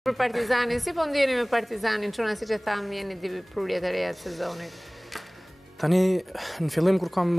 Për Partizanin, si po ndiheni me Partizanin, që na siç thamë jeni dy prurjet e reja të sezonit? Tani, në fillim kur kam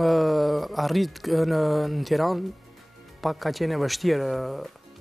arrit në Tiranë, pak ka qenë e vështirë,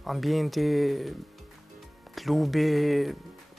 ambienti, klubi,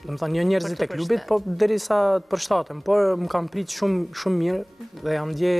domethënë, jo njerëzit e klubit, po derisa të përshtatem, por më kanë prit shumë mirë, dhe jam ndie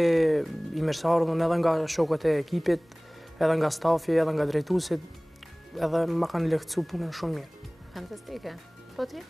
i mirëseardhur, dhe edhe nga shokët e ekipit, edhe nga stafi, edhe nga drejtuesit, Edhe ma kanë lehtësu punën shumë mirë. Fantastike. Po ti?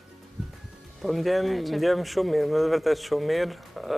Po ndihem shumë mirë, me të vërtetë shumë mirë.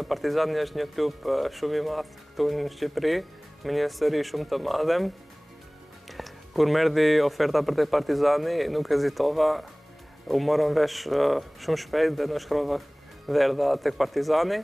Partizani është një klub shumë i madh këtu në Shqipëri, me një histori shumë të madhe. Kur më erdhi oferta për te Partizani, nuk hezitova, u morëm vesh shumë shpejt dhe nënshkrova dhe erdha te Partizani.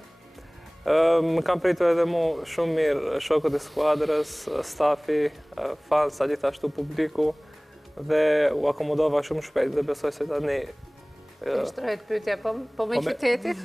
Më kanë pritur edhe mu shumë mirë shokët e skuadrës, stafi, fansat, gjithashtu publiku dhe u akomodova shumë shpejt dhe besoj se tani... Shtrohet pyetja, po, po me qytetin?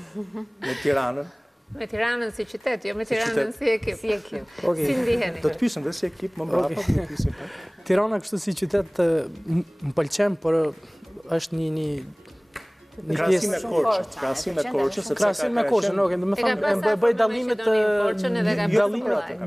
Me Tiranën. Me Tiranën si qytet, jo me Tiranën si ekip. Si ekip. Si ndiheni? Do të pyesim dhe si ekip, më mbrapa po të pyesim. Po. Tirana kështu si qytet më pëlqen, por është një Në krahasim me Korçën. Krahasim me Korçën. Krahasim me Korçën, oke. Domethënë, e bëj dallimin...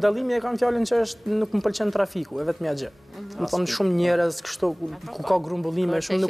Dallimi e kam fjalën që është nuk më pëlqen trafiku, e vetmja gjë. Mhm. Domethënë shumë njerëz, kështu, ku ka grumbullime shumë,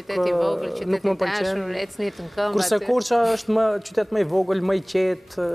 nuk më pëlqen. Kurse Korça është më qytet më i vogël, më i qetë.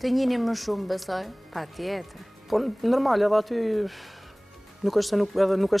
Të njihnin më shumë, besoj. Patjetër. Po, normal, edhe aty... Nuk është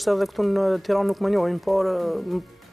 se edhe këtu në Tiranë nuk më njohin, por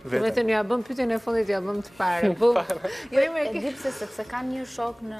Të vetë ia bëmë pyetjen e fundit, ia bëmë të parën. Jo, jo, e di pse sepse kanë një shokun,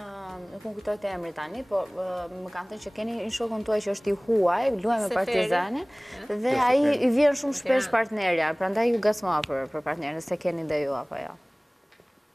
nuk më kujtohet emri tani, po më kanë thënë që keni një shokun tuaj që është i huaj, luan me Partizanin, dhe atij i vjen shumë shpesh partnerja, prandaj ju ngacmova për partnere, se keni dhe ju, apo jo.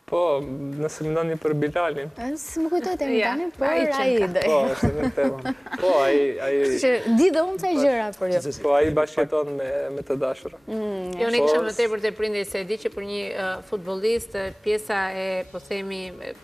Po, nëse mendoni për Bilalin. S'më kujtohet emri tani, por ai, de. Po, është në temë. Po, a i... Kështu që di dhe unë ca gjëra apo jo. Po, ai bashkëjeton me të dashurën. Mm, jo, unë e kisha më tepër te prindërit, se di që për një futbolist, pjesa e, po themi,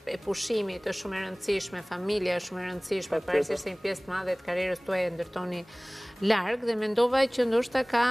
e pushimit është shumë e rëndësishme, familja është shumë e rëndësishme, parasysh se një pjesë të madhe të karrierës tuaj e ndërtoni larg dhe mendova që ndoshta ka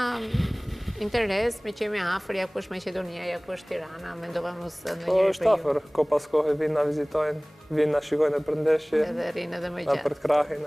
interes me qenë më afër, ja ku është Maqedonia, ja ku është Tirana, mendova mos ndonjëri prej jush. Po është afër, kohë pas kohe vinë na vizitojnë, vinë na shikojnë edhe për ndeshje. Edhe rrinë edhe më gjatë. Na përkrahin.